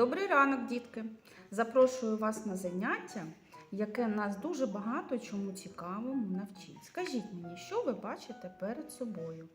Добрий ранок, дітки! Запрошую вас на заняття, яке нас дуже багато чому цікавому навчить. Скажіть мені, що ви бачите перед собою?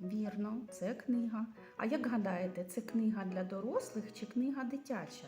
Вірно, це книга. А як гадаєте, це книга для дорослих чи книга дитяча?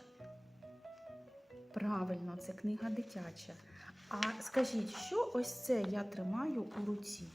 Правильно, це книга дитяча. А скажіть, що ось це я тримаю у руці?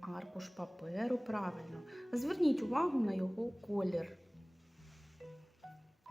Аркуш паперу, правильно. Зверніть увагу на його колір.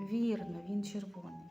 Вірно, він червоний.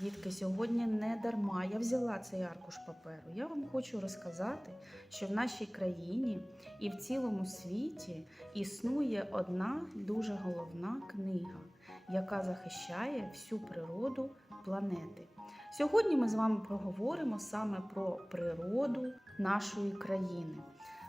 Дітки, сьогодні не дарма я взяла цей аркуш паперу. Я вам хочу розказати, що в нашій країні і в цілому світі існує одна дуже головна книга, яка захищає всю природу планети. Сьогодні ми з вами проговоримо саме про природу нашої країни.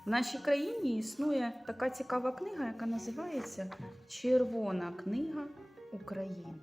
В нашій країні існує така цікава книга, яка називається Червона книга України.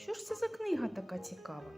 Що ж це за книга така цікава?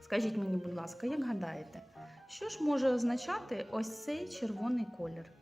Скажіть мені, будь ласка, як гадаєте, що ж може означати ось цей червоний колір?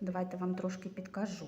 Давайте вам трошки підкажу.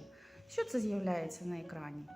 Що це з'являється на екрані?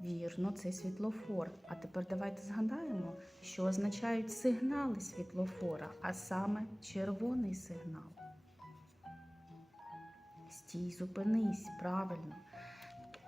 Вірно, це світлофор. А тепер давайте згадаємо, що означають сигнали світлофора, а саме червоний сигнал. Стій, зупинись, правильно.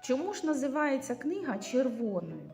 Чому ж називається книга червоною?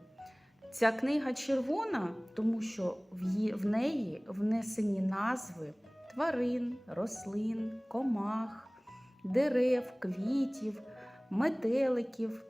Ця книга червона, тому що в, неї внесені назви тварин, рослин, комах, дерев, квітів, метеликів,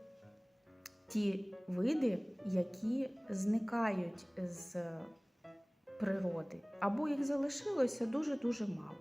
ті види, які зникають з природи, або їх залишилося дуже-дуже мало.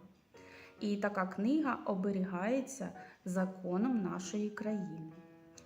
І така книга оберігається законом нашої країни.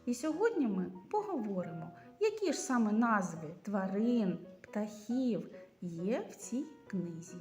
І сьогодні ми поговоримо, які ж саме назви тварин, птахів є в цій книзі.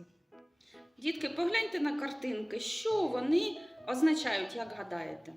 Дітки, погляньте на картинки, що вони означають, як гадаєте?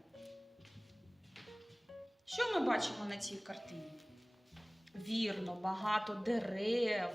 Що ми бачимо на цій картині? Вірно, багато дерев,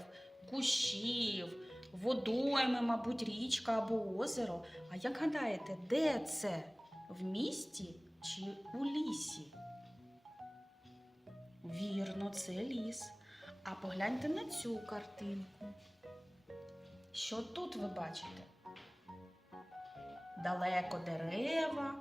кущів, водойми, мабуть, річка або озеро. А як гадаєте, де це? В місті чи у лісі? Вірно, це ліс. А погляньте на цю картинку. Що тут ви бачите? Далеко дерева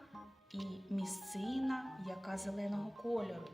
і місцина, яка зеленого кольору.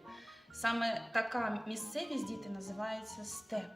Саме така місцевість діти називається степ.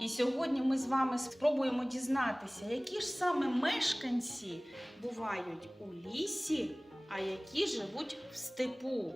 І сьогодні ми з вами спробуємо дізнатися, які ж саме мешканці бувають у лісі, а які живуть в степу,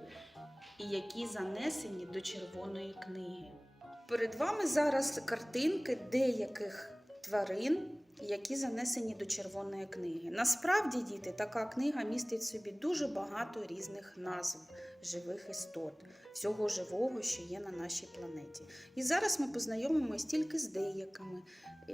і які занесені до червоної книги. Перед вами зараз картинки деяких тварин, які занесені до червоної книги. Насправді, діти, така книга містить в собі дуже багато різних назв живих істот, всього живого, що є на нашій планеті. І зараз ми познайомимось тільки з деякими,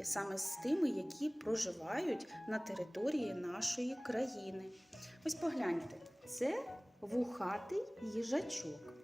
саме з тими, які проживають на території нашої країни. Ось погляньте, це вухатий їжачок.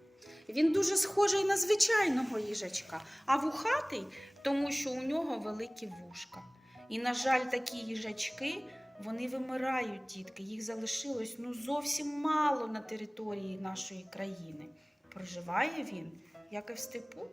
Він дуже схожий на звичайного їжачка, а вухатий, тому що у нього великі вушка. І, на жаль, такі їжачки вони вимирають, дітки. Їх залишилось ну зовсім мало на території нашої країни. Проживає він як і в степу,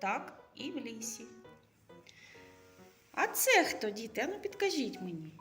так і в лісі. А це хто, діти? Ану підкажіть мені.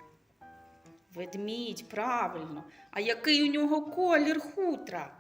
Ведмідь, правильно. А який у нього колір хутра?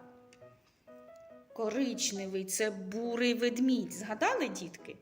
Коричневий це бурий ведмідь. Згадали, дітки?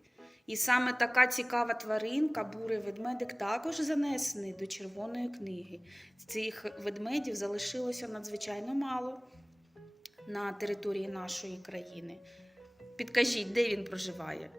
І саме така цікава тваринка, бурий ведмедик, також занесений до червоної книги. Цих ведмедів залишилося надзвичайно мало на території нашої країни. Підкажіть, де він проживає?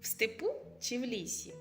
В степу чи в лісі?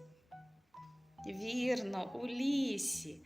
Вірно, у лісі.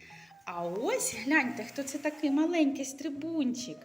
А ось гляньте, хто це такий маленький стрибунчик.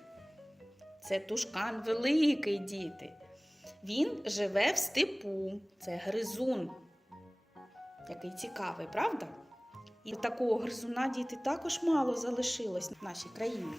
Це тушкан великий, діти. Він живе в степу. Це гризун. Який цікавий, правда? І такого гризуна діти також мало залишилось в нашій країні.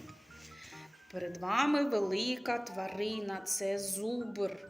Перед вами велика тварина це зубр.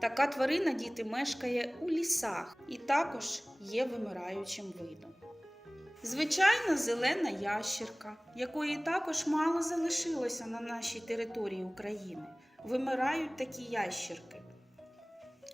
Така тварина діти мешкає у лісах і також є вимираючим видом. Звичайна зелена ящерка, якої також мало залишилося на нашій території України. Вимирають такі ящерки.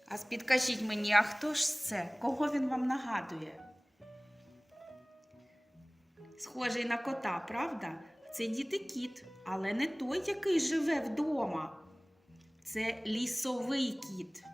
А підкажіть мені, а хто ж це? Кого він вам нагадує? Схожий на кота, правда? Це діти кіт, але не той, який живе вдома. Це лісовий кіт.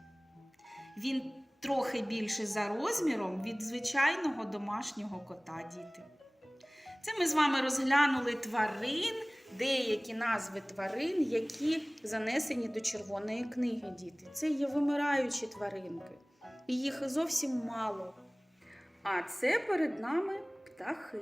Він трохи більше за розміром від звичайного домашнього кота, діти. Це ми з вами розглянули тварин, деякі назви тварин, які занесені до червоної книги, діти. Це є вимираючі тваринки. І їх зовсім мало. А це перед нами птахи.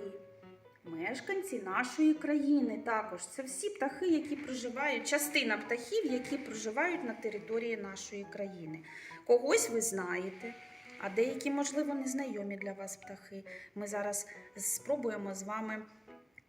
Мешканці нашої країни також. Це всі птахи, які проживають, частина птахів, які проживають на території нашої країни. Когось ви знаєте, а деякі, можливо, незнайомі для вас птахи. Ми зараз спробуємо з вами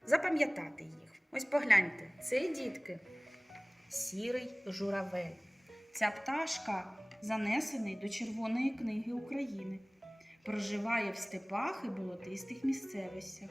запам'ятати їх. Ось погляньте, це дітки, сірий журавель. Ця пташка занесений до Червоної книги України. Проживає в степах і болотистих місцевостях.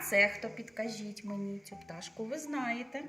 А це хто підкажіть мені цю пташку, ви знаєте?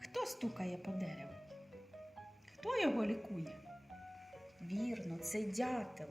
Хто стукає по дереву? Хто його лікує? Вірно, це дятел.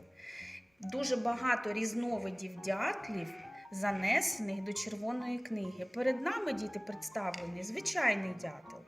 Дуже багато різновидів дятлів занесених до червоної книги. Перед нами діти представлений звичайний дятел,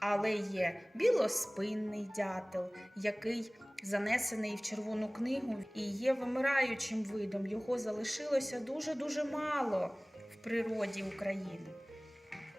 але є білоспинний дятел, який занесений в червону книгу і є вимираючим видом. Його залишилося дуже-дуже мало в природі України.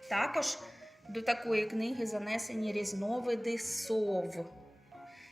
Також до такої книги занесені різновиди сов.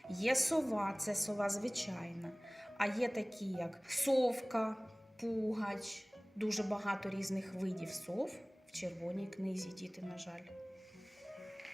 Є сова, це сова звичайна, а є такі, як совка, пугач, дуже багато різних видів сов в червоній книзі, діти, на жаль.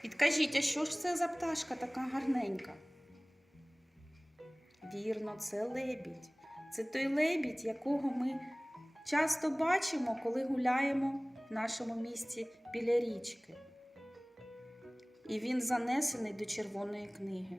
Підкажіть, а що ж це за пташка така гарненька? Вірно, це лебідь. Це той лебідь, якого ми часто бачимо, коли гуляємо в нашому місті біля річки. І він занесений до червоної книги.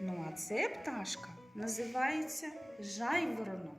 Ну, а це пташка називається жайворонок.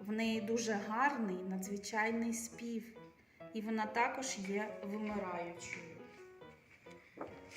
В неї дуже гарний надзвичайний спів, і вона також є вимираючою.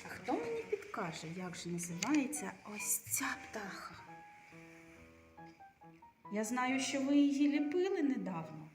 А хто мені підкаже, як же називається ось ця птаха? Я знаю, що ви її ліпили недавно.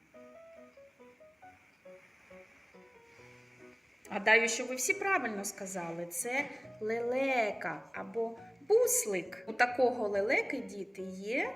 Гадаю, що ви всі правильно сказали. Це лелека або буслик. У такого лелеки діти є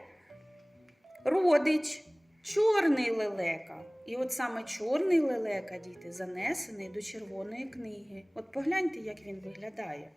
родич, чорний лелека. І от саме чорний лелека, діти, занесений до червоної книги. От погляньте, як він виглядає.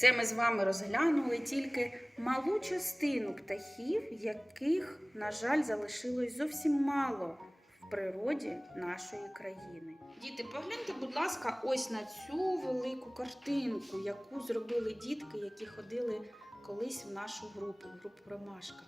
Це ми з вами розглянули тільки малу частину птахів, яких, на жаль, залишилось зовсім мало в природі нашої країни. Діти, погляньте, будь ласка, ось на цю велику картинку, яку зробили дітки, які ходили колись в нашу групу, в групу Ромашка.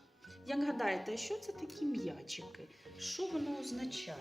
Як гадаєте, що це такі м'ячики? Що воно означає?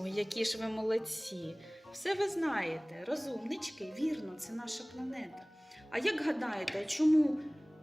Ой, які ж ви молодці! Все ви знаєте, розумнички, вірно, це наша планета. А як гадаєте, чому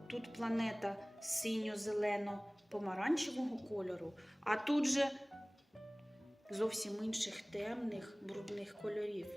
тут планета синьо-зелено-помаранчевого кольору, а тут же зовсім інших темних, брудних кольорів?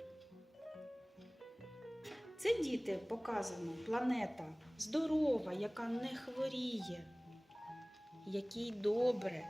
Це діти показано планета здорова, яка не хворіє, якій добре.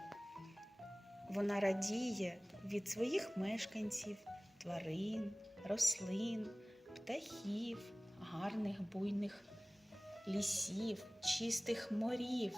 Вона радіє від своїх мешканців, тварин, рослин, птахів, гарних буйних лісів, чистих морів.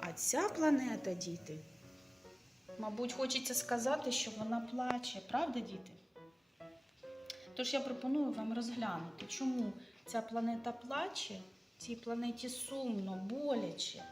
А ця планета, діти, мабуть, хочеться сказати, що вона плаче, правда, діти? Тож я пропоную вам розглянути, чому ця планета плаче, цій планеті сумно, боляче,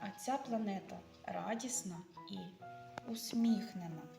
а ця планета радісна і усміхнена.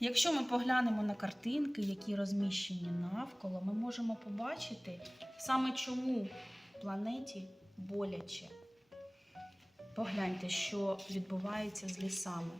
Якщо ми поглянемо на картинки, які розміщені навколо, ми можемо побачити саме чому планеті боляче. Погляньте, що відбувається з лісами.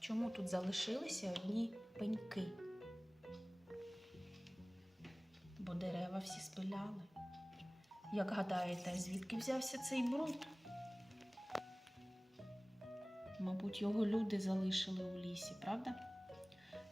Чому тут залишилися одні пеньки? Бо дерева всі спиляли. Як гадаєте, звідки взявся цей бруд? Мабуть, його люди залишили у лісі, правда?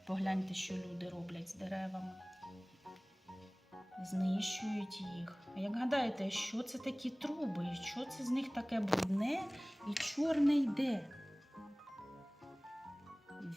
Погляньте, що люди роблять з деревами. Знищують їх. А як гадаєте, що це такі труби? І що це з них таке брудне і чорне йде?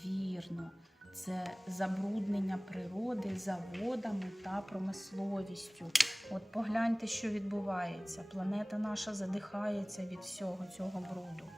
Вірно, це забруднення природи заводами та промисловістю. От погляньте, що відбувається. Планета наша задихається від всього цього бруду.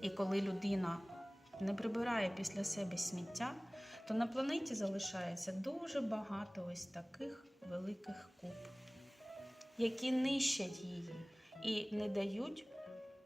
І коли людина не прибирає після себе сміття, то на планеті залишається дуже багато ось таких великих куб, які нищать її і не дають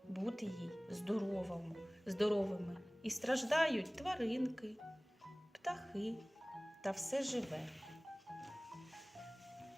бути їй здоровими, здоровими. І страждають тваринки, птахи та все живе.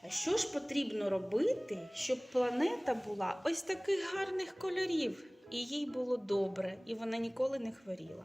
А що ж потрібно робити, щоб планета була ось таких гарних кольорів, і їй було добре, і вона ніколи не хворіла?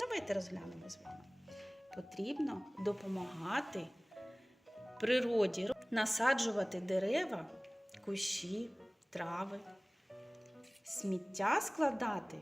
Давайте розглянемо з вами. Потрібно допомагати природі, насаджувати дерева, кущі, трави, сміття складати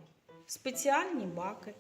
в спеціальні баки.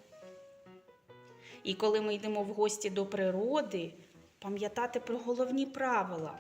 І коли ми йдемо в гості до природи, пам'ятати про головні правила: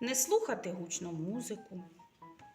не слухати гучну музику,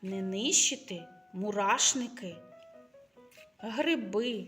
не нищити мурашники, гриби,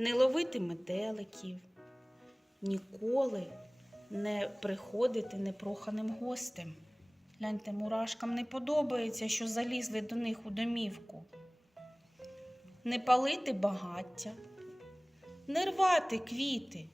не ловити метеликів, ніколи не приходити непроханим гостем. Гляньте, мурашкам не подобається, що залізли до них у домівку. Не палити багаття, не рвати квіти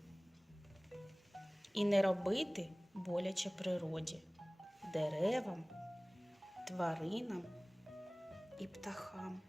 і не робити боляче природі, деревам, тваринам і птахам.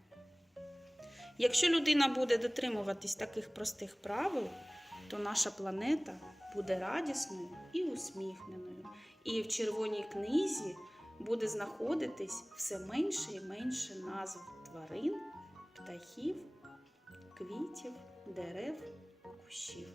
Якщо людина буде дотримуватись таких простих правил, то наша планета буде радісною і усміхненою. І в червоній книзі буде знаходитись все менше і менше назв тварин, птахів, квітів, дерев, кущів.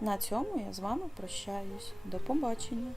На цьому я з вами прощаюсь. До побачення.